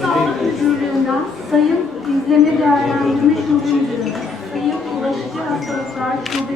Sağlık Sayın İzleme Değerlendirme Şube Sayın Ulaşıcı Hastalıklar Şube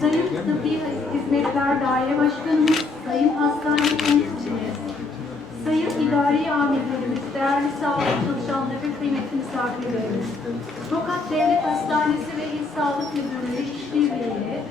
Sayın Tıbbi Hizmetler Daire Başkanımız, Sayın Hastane Yöneticimiz, Sayın İdari Amirlerimiz, değerli sağlık çalışanları ve kıymetli misafirlerimiz, Tokat Devlet Hastanesi ve İl Sağlık Müdürlüğü işbirliğiyle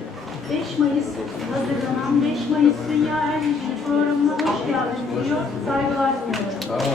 5 Mayıs hazırlanan 5 Mayıs Dünya Er Gücü programına hoş geldiniz diyor, saygılar sunuyorum.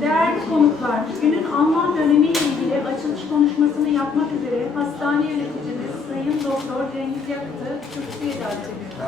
Değerli konuklar, günün anlam dönemiyle ilgili açılış konuşmasını yapmak üzere hastane yöneticimiz Sayın Doktor Cengiz Yakıt'ı kürsüye davet çok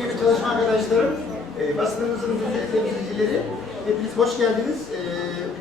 iyi bir çalışma arkadaşlarım, e, basınımızın temsilcileri, hepiniz hoş geldiniz. E,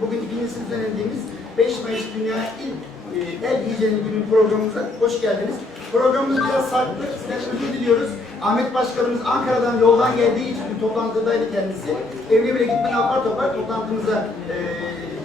Bugün ikincisi düzenlediğimiz 5 Mayıs Dünya İlk e, El Hijyeni Günü programımıza hoş geldiniz. Programımız biraz farklı, sizden özür diliyoruz. Ahmet Başkanımız Ankara'dan yoldan geldiği için bir toplantıdaydı kendisi. Evine bile gitmeden apar topar toplantımıza e,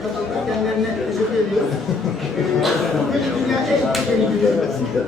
katıldı. Kendilerine teşekkür ediyoruz. E, Bugün Dünya El Hijyeni Günü.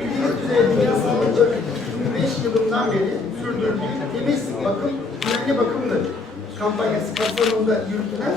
Bildiğiniz üzere Dünya Sağlık Örgütü'nün 5 yılından beri sürdürdüğü temiz bakım, güvenli bakımdır kampanyası kapsamında yürütülen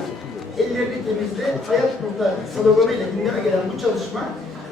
ellerini temizle, hayat kurtar sloganıyla gündeme gelen bu çalışma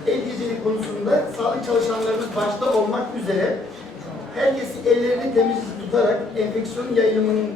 el hijyeni konusunda sağlık çalışanlarımız başta olmak üzere herkesi ellerini temiz tutarak enfeksiyon yayılımının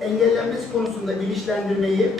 engellenmesi konusunda bilinçlendirmeyi,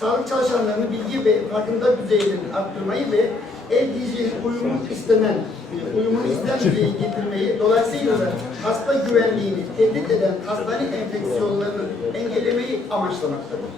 sağlık çalışanlarını bilgi ve farkında düzeylerini arttırmayı ve el hijyeni uyumu istenen, e, uyumunu istenen düzeye getirmeyi, dolayısıyla da hasta güvenliğini tehdit eden hastane enfeksiyonlarını engellemeyi amaçlamaktadır.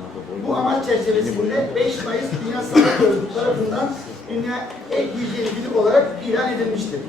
Bu amaç çerçevesinde 5 Mayıs Dünya Sağlık Örgütü tarafından Dünya El Hijyeni Günü olarak ilan edilmiştir.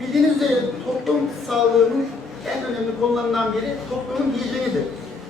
Bildiğiniz üzere toplum sağlığının en önemli konularından biri toplumun hijyenidir.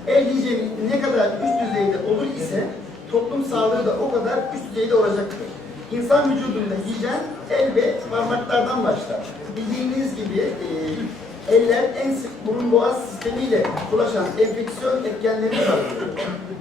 El hijyeni ne kadar üst düzeyde olur ise toplum sağlığı da o kadar üst düzeyde olacaktır. İnsan vücudunda hijyen el ve parmaklardan başlar. Bildiğiniz gibi e, eller en sık burun boğaz sistemiyle bulaşan enfeksiyon etkenleri var.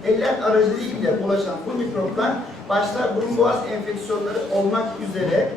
Eller aracılığıyla bulaşan bu mikroplar başta burun boğaz enfeksiyonları olmak üzere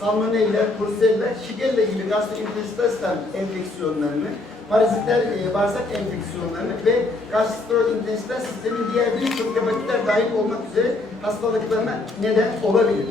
salmonella, brucella, shigella gibi gastrointestinal enfeksiyonlarını, parazitler, e, bağırsak enfeksiyonlarını ve gastrointestinal sistemin diğer birçok hepatitler dahil olmak üzere hastalıklarına neden olabilir.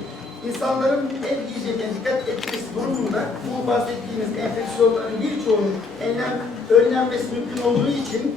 İnsanların el hijyenine dikkat etmesi durumunda bu bahsettiğimiz enfeksiyonların birçoğunun önlenmesi mümkün olduğu için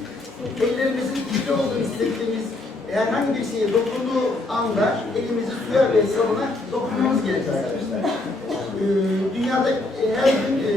ellerimizin kirli olduğunu hissettiğimiz herhangi bir şeye dokunduğu anda elimizi suya ve sabuna dokunmamız gerekir arkadaşlar. Ee, dünyada e, her gün e,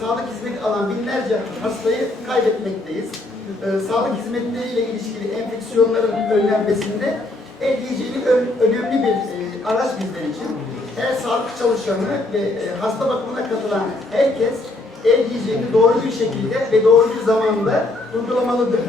sağlık hizmeti alan binlerce hastayı kaybetmekteyiz. Ee, sağlık hizmetleriyle ilişkili enfeksiyonların önlenmesinde ö- önemli bir e, araç bizler için. Her sağlık çalışanı ve e, hasta bakımına katılan herkes el hijyenini doğru bir şekilde ve doğru bir zamanda uygulamalıdır.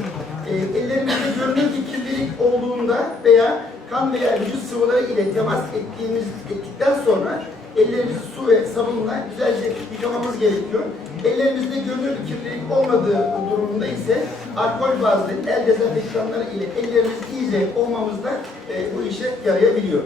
E, ellerimizde görünür bir kirlilik olduğunda veya kan veya vücut sıvıları ile temas ettiğimiz ettikten sonra ellerimizi su ve sabunla güzelce yıkamamız gerekiyor. Ellerimizde görünür bir kirlilik olmadığı durumunda ise alkol bazlı el dezenfektanları ile ellerimizi iyice olmamızda e, bu işe yarayabiliyor.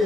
E,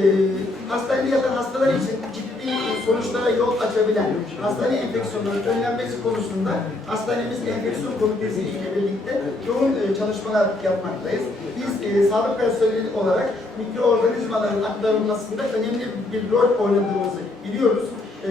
hastanede yatan hastalar için ciddi sonuçlara yol açabilen hastane enfeksiyonlarının önlenmesi konusunda hastanemiz enfeksiyon komitesi ile birlikte yoğun e, çalışmalar yapmaktayız. Biz e, sağlık personeli olarak mikroorganizmaların aktarılmasında önemli bir rol oynadığımızı biliyoruz. E,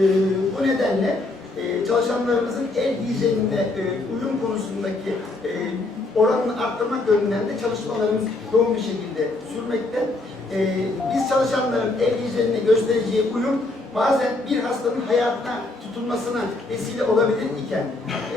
bu nedenle e, çalışanlarımızın el hijyenine e, uyum konusundaki e, oranını arttırmak yönünde de çalışmalarımız yoğun bir şekilde sürmekte. E, biz çalışanların el hijyenine göstereceği uyum bazen bir hastanın hayatına tutulmasına vesile olabilir iken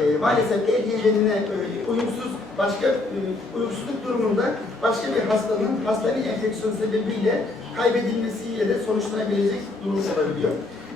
e, maalesef el hijyenine e, uyumsuz başka e, uyumsuzluk durumunda başka bir hastanın hastane enfeksiyonu sebebiyle kaybedilmesiyle de sonuçlanabilecek durum olabiliyor.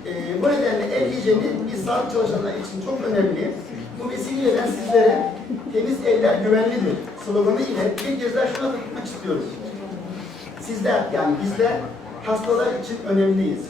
E, bu nedenle el hijyeni biz sağlık çalışanları için çok önemli. Bu vesileyle ben sizlere temiz eller güvenlidir sloganı ile bir kez daha şuna tutmak istiyoruz. Sizler yani bizler hastalar için önemliyiz.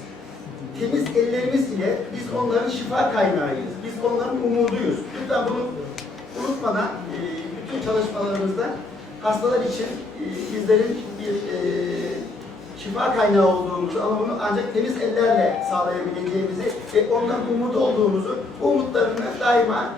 Temiz ellerimiz ile biz onların şifa kaynağıyız. Biz onların umuduyuz. Lütfen bunu unutmadan e, bütün çalışmalarımızda hastalar için e, bizlerin bir e, şifa kaynağı olduğumuzu ama bunu ancak temiz ellerle sağlayabileceğimizi ve onların umudu olduğumuzu, umutlarını daima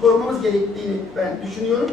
korumamız gerektiğini ben düşünüyorum.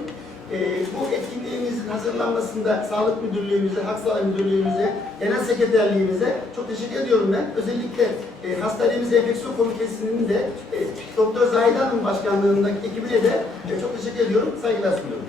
E, bu etkinliğimizin hazırlanmasında Sağlık Müdürlüğümüze, Halk Sağlığı Müdürlüğümüze, Genel Sekreterliğimize çok teşekkür ediyorum ben. Özellikle e, Hastanemiz Enfeksiyon Komitesi'nin de e, Doktor Zahide Hanım başkanlığındaki ekibine de e, çok teşekkür ediyorum. Saygılar sunuyorum.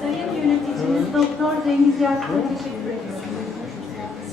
Sayın Cengiz Yakup'a teşekkür ediyorum.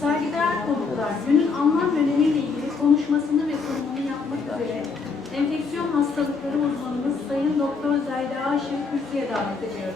Saygıdeğer konuklar, günün anlam ve önemiyle ilgili konuşmasını ve sunumunu yapmak üzere enfeksiyon hastalıkları uzmanımız Sayın Doktor Zayda Aşık kürsüye davet ediyorum.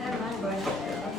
Hemen başlayalım.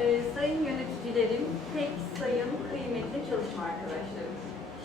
Ee, sayın yöneticilerim, pek sayın kıymetli çalışma arkadaşlarım.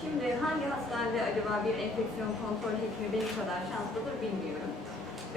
Şimdi hangi hastanede acaba bir enfeksiyon kontrol hekimi benim kadar şanslıdır bilmiyorum.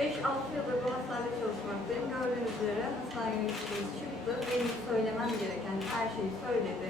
5-6 yıldır bu hastanede çalışmaktayım. Gördüğünüz üzere hastane yöneticimiz çıktı. Benim söylemem gereken her şeyi söyledi.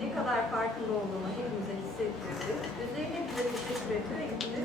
Ne kadar farkında olduğunu hepimize hissettirdi. Üzerine bize teşekkür etti ve gitti.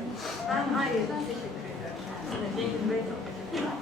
Ben ayrıca teşekkür ediyorum kendisine. Cengiz Bey çok teşekkürler.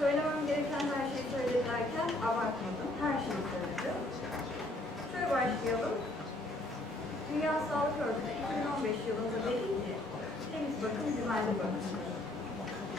Söylemem gereken her şeyi söyledi derken abartmadım. Her şeyi söyledi. Şöyle başlayalım. Dünya Sağlık Örgütü 2015 yılında dedi ki temiz bakım güvenli bakım.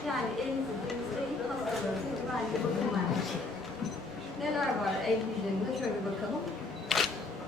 Yani elinizi temizleyin, hastalarınıza güvenli bakım vermek. Neler var el hijyeninde şöyle bir bakalım.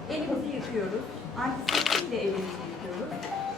Elimizi yıkıyoruz. Antiseptikle elimizi yıkıyoruz.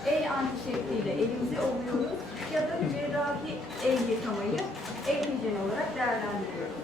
El antiseptiğiyle elimizi ovuyoruz. Ya da cerrahi el yıkamayı el hijyeni olarak değerlendiriyoruz.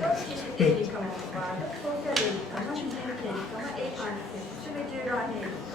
Dört çeşit el yıkamamız vardı. Sosyal el yıkama, hijyenik el yıkama, el antiseptisi ve cerrahi el yıkama.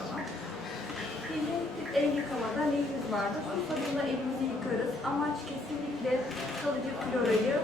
Tip el yıkamada neyimiz vardı? Su sabunla elimizi yıkarız. Amaç kesinlikle kalıcı florayı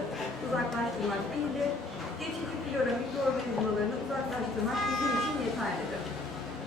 uzaklaştırmak değildir. Geçici flora mikroorganizmalarını uzaklaştırmak bizim için yeterlidir.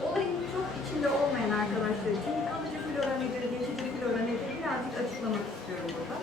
Olayın çok içinde olmayan arkadaşlar için kalıcı flora nedir, geçici flora nedir birazcık açıklamak istiyorum burada.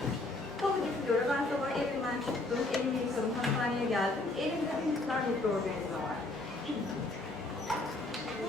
Kalıcı flora, ben sabah evimden çıktım, elimi yıkadım, hastaneye geldim. Elimde bir miktar mikroorganizma var.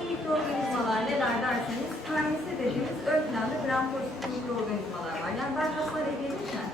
Mikroorganizmalar neler derseniz, karnesi dediğimiz ön planda gram pozitif mikroorganizmalar var. Yani ben hastaneye gelirken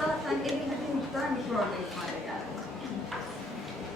zaten elimde bir miktar mikroorganizmayla geldim.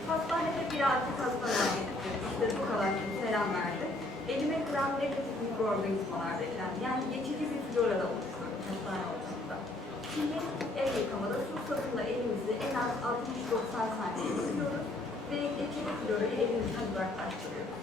Hastanede bir artık hastalar getirdim. İşte bu kadar şimdi selam verdi. Elime gram negatif mikroorganizmalar beklendi. Yani geçici bir flora da oluşturdu hastane ortamında. Şimdi el yıkamada su sabunla elimizi en az 60-90 saniye yıkıyoruz ve geçici florayı elimizden uzaklaştırıyoruz.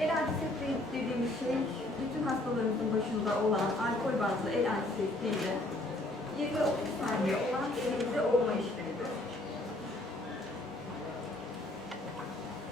El antiseptik dediğimiz şey bütün hastalarımızın başında olan alkol bazlı el antiseptiğiyle 20-30 saniye olan elimize olma işlemidir.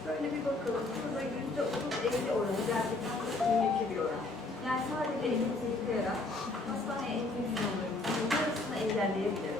Şöyle bir bakalım. Burada yüzde otuz elli oranı gerçekten çok kıymetli bir oran. Yani sadece elimizi yıkayarak hastane enfeksiyonlarımızın yarısını engelleyebiliriz.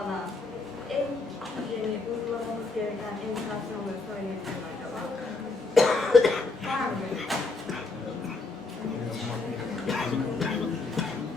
Bana en hijyeni uygulamamız gereken indikasyonları söyleyebilir mi acaba? Var mı böyle?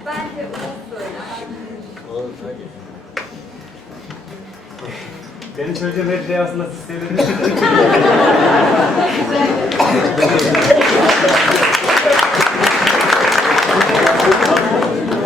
Bence onu söyler. Benim söyleyeceğim her şey aslında siz söylediniz.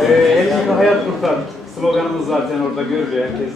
ee, Elbette hayat kurtar. Sloganımız zaten orada görülüyor. Herkes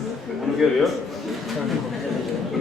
bunu görüyor.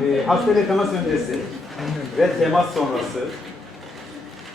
Ee, hastayla temas öncesi ve temas sonrası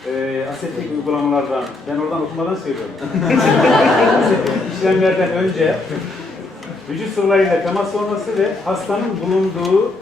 e, asetlik uygulamalardan, ben oradan okumadan söylüyorum. işlemlerden önce vücut sıvılarıyla temas sonrası ve hastanın bulunduğu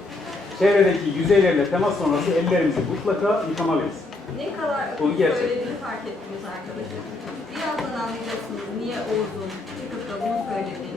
çevredeki yüzeylerle temas sonrası ellerimizi mutlaka yıkamalıyız. Ne kadar Bu akıllı gerçek. söylediğini fark ettiniz arkadaşım. Birazdan anlayacaksınız niye Oğuz'un çıkıp da bunu söylediğini.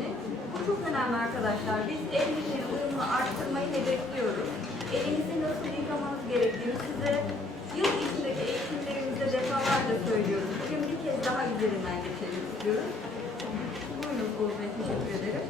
Çok önemli arkadaşlar. Biz elimizin uyumunu arttırmayı hedefliyoruz. Elinizi nasıl yıkamanız gerektiğini size yıl içindeki eğitimlerimizde defalarca söylüyoruz. Bugün bir kez daha üzerinden geçelim istiyoruz. Buyurun Oğuz Bey, teşekkür ederim.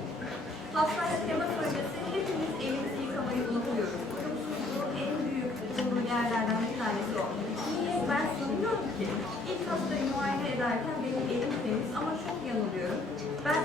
Hastane temas öncesi hepimiz elimizi yıkamayı unutuyoruz. Uyumsuzluğun en büyük bulunduğu yerlerden bir tanesi o. Niye? Ben sanıyorum ki ilk hastayı muayene ederken benim elim temiz ama çok yanılıyorum. Ben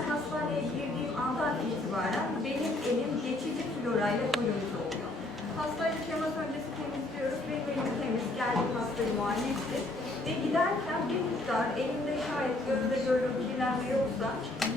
itibaren benim elim geçici florayla uyumlu oluyor. Hastayla temas öncesi temizliyoruz. Benim elim temiz. Geldim hastayı muayene ettik. Ve giderken bir miktar elimde şayet gözle görülür kirlenme yoksa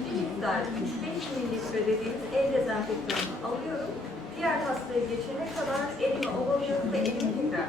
bir miktar 3-5 mililitre dediğimiz el dezenfektanını alıyorum. Diğer hastaya geçene kadar elimi ovalıyorum ve elimi tekrar.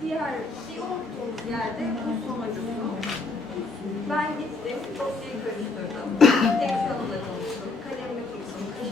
Diğer bir unuttuğumuz yerde bu sonuncusu. Ben gittim, dosyayı karıştırdım. Konuştum, kalemimi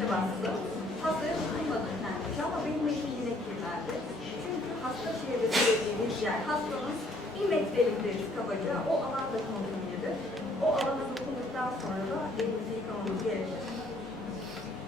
kaşe bastım. Hastaya dokunmadım kendisi ama benim elim yine kirlendi. Çünkü hasta çevresi dediğimiz yer, hastanın bir metrelik deriz kabaca, o alan da kontrolüdür. O alana dokunduktan sonra da elimizi yıkamamız gerekir.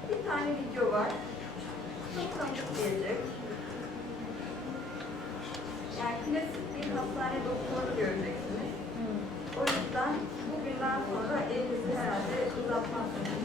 Bir tane video var. Çok tanıdık gelecek. Yani klasik bir hastane doktoru göreceksiniz. O yüzden bugünden sonra elinizi herhalde uzatmazsınız.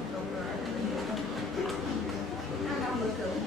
Hemen bakalım.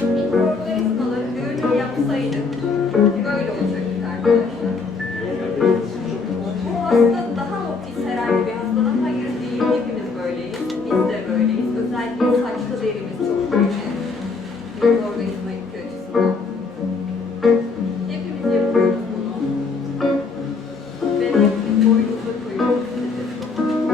Mikroorganizmaları görünür yapsaydık böyle olacaktı arkadaşlar.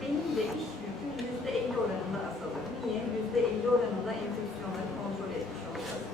Benim de iş yüküm yüzde elli oranında azalır. Niye? Yüzde elli oranında enfeksiyonları kontrol etmiş olacağız.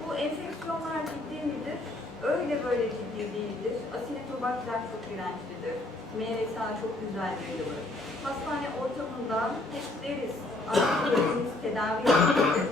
Bu enfeksiyonlar ciddi midir? Öyle böyle ciddi değildir. Asinetobakter çok dirençlidir. MRSA çok güzel yayılır. Hastane ortamında hep deriz, yerimiz tedavi edilir.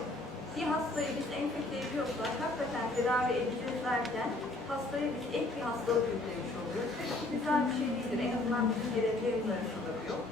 Bir hastayı biz enfekte ediyorsak hakikaten tedavi edeceğiz derken hastaya biz ek bir hastalık yüklemiş oluyoruz. Güzel bir şey değildir. En azından bizim hedeflerimiz arasında bu yok.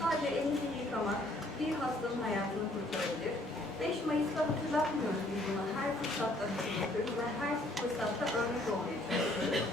Sadece elinizi yıkamak bir hastanın hayatını kurtarabilir. 5 Mayıs'ta hatırlatmıyoruz biz bunu. Her fırsatta hatırlatıyoruz ve her fırsatta örnek olmaya çalışıyoruz.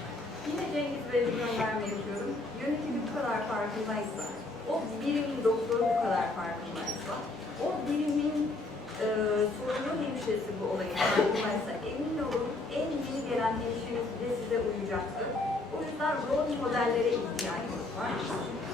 Yine Cengiz Bey'e bir gönderme yapıyorum. Yönetimi bu kadar farkındaysa, o birimin doktoru bu kadar farkındaysa, o birimin e, sorumlu hemşiresi bu olayın farkındaysa emin olun en yeni gelen hemşireniz de size uyacaktır. O yüzden rol modellere ihtiyacımız var.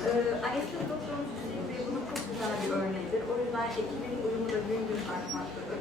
E, anestezi doktorumuz Hüseyin Bey bunun çok güzel bir örneğidir. O yüzden ekibin uyumu da gün gün artmaktadır.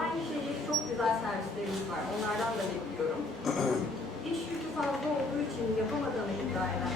Aynı şeyde çok güzel servislerimiz var. Onlardan da bekliyorum. İş yükü fazla olduğu için yapamadığını iddia eden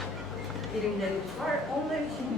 birimlerimiz var. Onlar için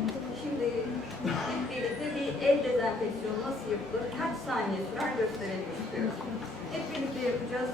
şimdi hep birlikte bir el dezenfeksiyonu nasıl yapılır, kaç saniye sürer gösterelim istiyoruz. Hep birlikte yapacağız.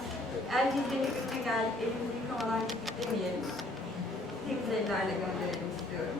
El hijyeni gününe geldik, elimizi yıkamadan gittik demeyelim. Temiz ellerle gönderelim istiyorum.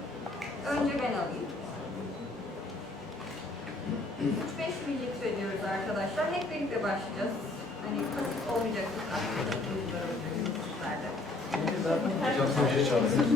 Önce ben alayım. 3-5 mililitre diyoruz arkadaşlar. Hep birlikte başlayacağız. Hani basit olmayacak. Aklınızda olacak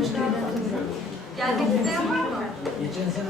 sizlerle. Gelmek isteyen var mı? Geçen sene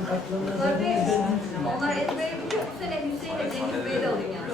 Tabii. Onlar ezbere biliyor. Bu sene Hüseyin'le Cengiz Bey'i de alayım yani.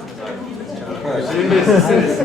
Hüseyin Bey sizsiniz.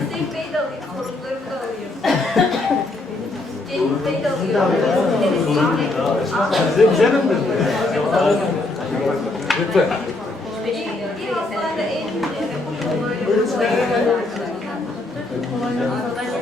Hüseyin Bey'i de alayım. Sorunlarımı da alayım. Cengiz Bey'i de alıyorum. Bize, bize mi Lütfen. Bir, bir hastanede en böyle arkadaşlar.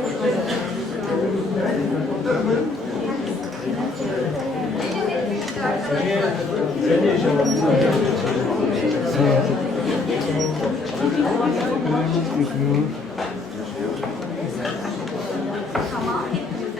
Tamam, hepimize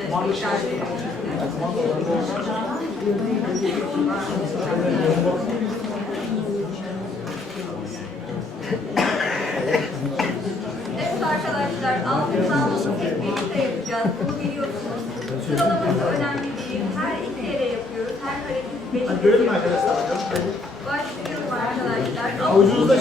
Evet arkadaşlar, altın sağlığını hep birlikte yapacağız. Bunu biliyorsunuz. Sıralaması önemli değil. Her iki yere yapıyoruz. Her hareket beş Hadi kere görelim yapıyoruz. arkadaşlar. Başlıyorum arkadaşlar. Avucunuzda.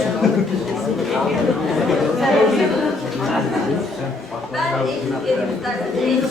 Ben eşlik edeyim isterseniz. El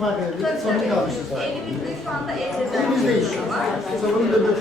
İfade edelim. Tabii Sabun tabii. Elimizde şu anda el Elimizde iş. dezenfektanı var. Sabunu da dök.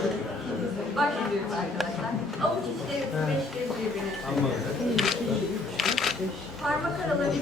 Başlıyoruz arkadaşlar. Avuç içleri beş kez birbirine Parmak aralarını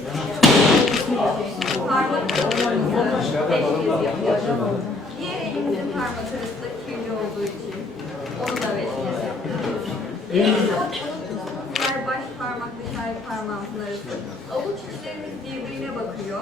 parmak aralarını beş kez yapıyoruz. Diğer elimizin parmak arası da kirli olduğu için onu da beş kez yapıyoruz. Elimizi unuttuğumuz yer baş parmakla şahit parmağımızın arası. Avuç içlerimiz birbirine bakıyor.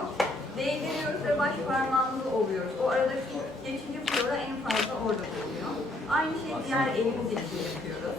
Değdiriyoruz ve baş parmağımızı ovuyoruz. O aradaki geçici flora en fazla orada bulunuyor. Aynı şeyi diğer elimiz için yapıyoruz.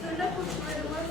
Tırnak uçlarımız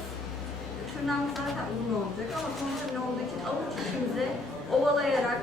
tırnağımız zaten uzun olacak ama kontrol olduğu için avuç içimizi ovalayarak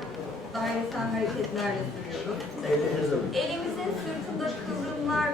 dairesel hareketlerle sürüyoruz. Elimizin sırtında kıvrımlar,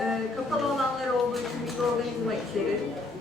e, kapalı alanlar olduğu için mikroorganizma içerir.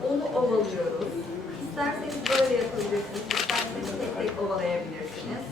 Onu ovalıyoruz. İsterseniz böyle yapabilirsiniz, isterseniz tek tek ovalayabilirsiniz.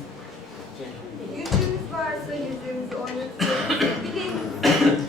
Yüzüğümüz varsa yüzüğümüzü oynatıyoruz. Bileğimiz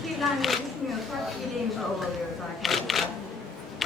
kirlendiğini düşünüyorsak bileğimizi ovalıyoruz arkadaşlar.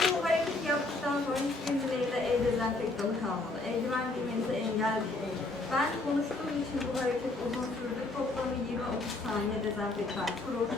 Bu hareketi yaptıktan sonra hiçbir bileğde el dezenfektanı kalmadı. Eldiven giymenize engel değil. Ben konuştuğum için bu hareket uzun sürdü. Toplamı 20-30 saniye dezenfektan kurur.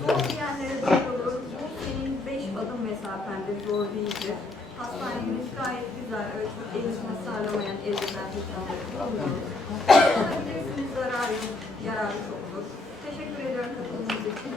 Zor diyenlere duyurulur. Bu senin 5 adım mesafende zor değildir. Hastanemiz gayet güzel, çok eğitimini sağlamayan el dezenfektanları kullanıyoruz. Kullanabilirsiniz, zararı yok, yararı çok olur. Teşekkür ediyorum katılımınız için.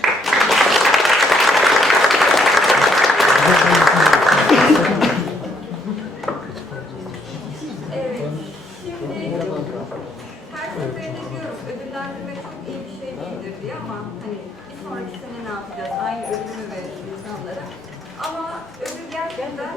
Evet. Şimdi her seferinde diyoruz ödüllendirme çok iyi bir şey değildir diye ama hani bir sonraki sene ne yapacağız? Aynı ödülü veririz insanlara. Ama ödül gerçekten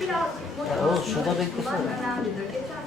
birazcık motivasyon önemlidir. Geçen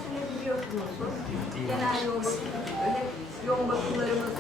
biliyorsunuz genel yoğun bakım hep yoğun bakımlarımız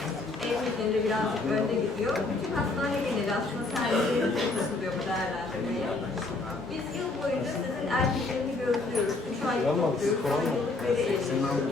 en üzerinde birazcık önde gidiyor. Bütün hastane geneli aslında servislerimize katılıyor bu değerlendirmeye. Biz yıl boyunca sizin erkeklerini gözlüyoruz. Üç ay topluyoruz. Ayrılıkları eğleniyoruz.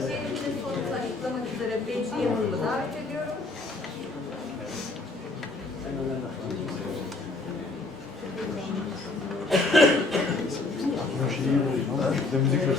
İşlerimizin sonucu açıklamak üzere Bedri Hanım'ı davet ediyorum.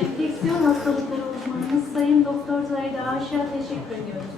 Enfeksiyon hastalıkları uzmanımız Sayın Doktor Zahide Aşık'a teşekkür ediyoruz.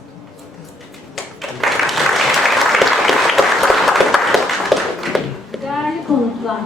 Değerli konuklar,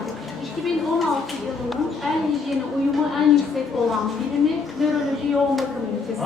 2016 yılının en hijyene uyumu en yüksek olan birimi nöroloji yoğun bakım ünitesi.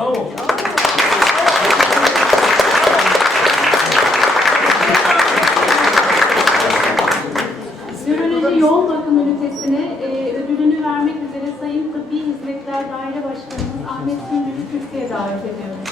Nöroloji yoğun bakım ünitesine e, ödülünü vermek üzere Sayın Tıbbi Hizmetler Daire Başkanımız Ahmet Sündür'ü kürsüye davet ediyoruz.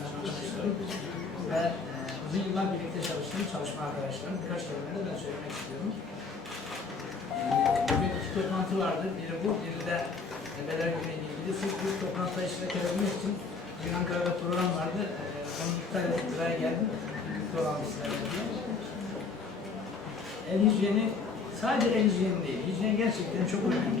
Sadece el hijyeni değil. Hijyen gerçekten çok önemli.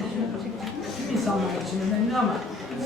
Tüm insanlar için önemli ama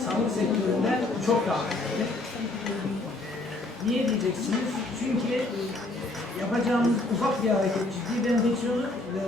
sağlık sektöründe çok daha önemli. Niye diyeceksiniz? Çünkü yapacağımız ufak bir hareket ciddi bir enfeksiyonu ve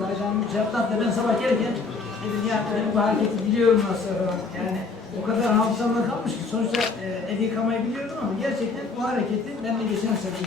bacağım cevaptan da ben sabah gelirken dedim ya ben bu hareketi biliyorum nasıl falan. Yani o kadar hafızamda kalmış ki sonuçta e, el yıkamayı biliyorum ama gerçekten bu hareketi ben de geçen sene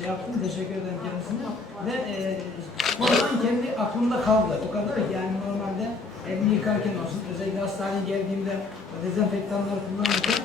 şey yaptım teşekkür ederim kendisine ve e, spontan kendi aklımda kaldı. O kadar yani normalde elimi yıkarken olsun özellikle hastaneye geldiğimde dezenfektanları kullanırken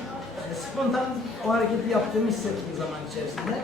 e, spontan o hareketi yaptığımı hissettim zaman içerisinde.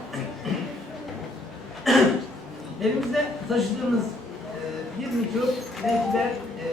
Elimizde taşıdığımız e, bir mikrop belki de e,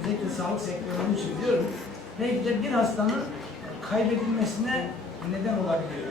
özellikle sağlık sektörünün için diyorum, belki de bir hastanın kaybedilmesine neden olabiliyor.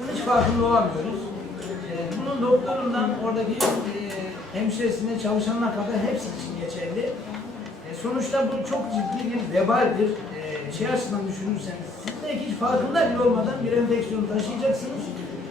Bunun hiç farkında olamıyoruz. E, bunun doktorundan oradaki e, hemşiresine çalışanına kadar hepsi için geçerli. E, sonuçta bu çok ciddi bir vebaldir. E, şey açısından düşünürseniz, siz belki hiç farkında bile olmadan bir enfeksiyon taşıyacaksınız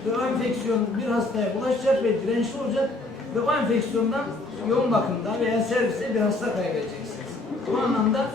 ve o enfeksiyon bir hastaya bulaşacak ve dirençli olacak ve o enfeksiyondan yoğun bakımda veya serviste bir hasta kaybedeceksiniz. Bu anlamda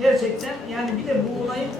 gerçekten yani bir de bu olayın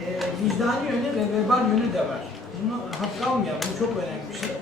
e, vicdani yönü ve verbal yönü de var. Bunu hafife almayalım, bu çok önemli bir şey.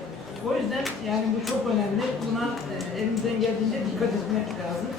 O yüzden yani bu çok önemli. Buna e, elimizden geldiğince dikkat etmek lazım.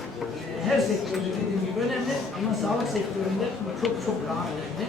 E, her sektörde dediğim gibi önemli ama sağlık sektöründe bu çok çok daha önemli.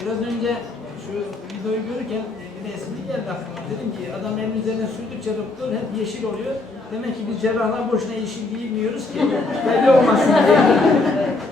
Biraz önce şu videoyu görürken e, bir de espri geldi aklıma. Dedim ki adam elin üzerine sürdükçe doktor hep yeşil oluyor. Demek ki biz cerrahlar boşuna yeşil giymiyoruz ki belli olmasın diye.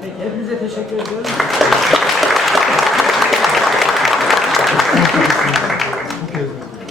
Peki hepinize teşekkür ediyorum.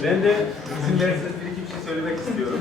Ben de izin verirseniz bir iki bir şey söylemek istiyorum.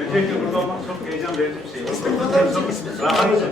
Öncelikle burada olmak çok heyecan verici bir şey. Çok rahat.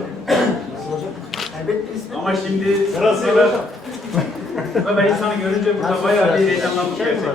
Elbette ismi. Ama şimdi sırasıyla ben insanı görünce burada bayağı bir heyecanlandım gerçekten.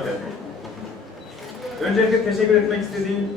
Öncelikle teşekkür etmek istediğim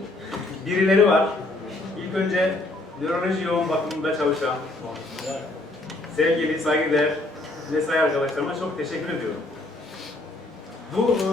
birileri var. İlk önce nöroloji yoğun bakımında çalışan sevgili, saygıdeğer mesai arkadaşlarıma çok teşekkür ediyorum. Bu e,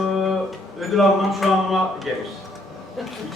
ödül almam şu anıma gelir.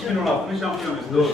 2016'nın şampiyonuyuz, doğru.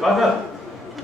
Fakat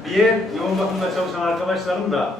diğer yoğun bakımda çalışan arkadaşlarım da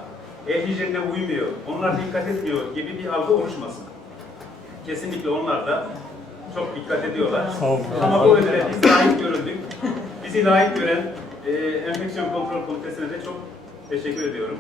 el hijyenine uymuyor, onlar dikkat etmiyor gibi bir algı oluşmasın. Kesinlikle onlar da çok dikkat ediyorlar. Ama bu ödüle biz layık görüldük. Bizi layık gören e, Enfeksiyon Kontrol Komitesi'ne de çok teşekkür ediyorum.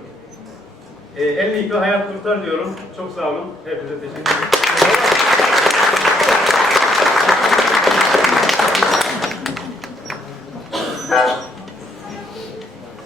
E, elini yıka hayat kurtar diyorum. Çok sağ olun. Hepinize teşekkür ederim.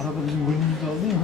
Arada bizim bölümümüzde aldı ya.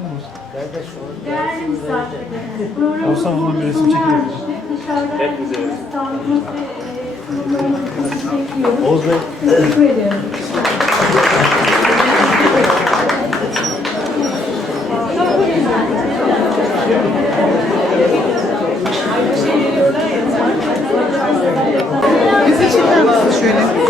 Değerli misafirlerimiz, programımız burada sona erdi. Dışarıda herkese sağlığımız ve e, sunumlarımızı bekliyoruz. Teşekkür ediyorum.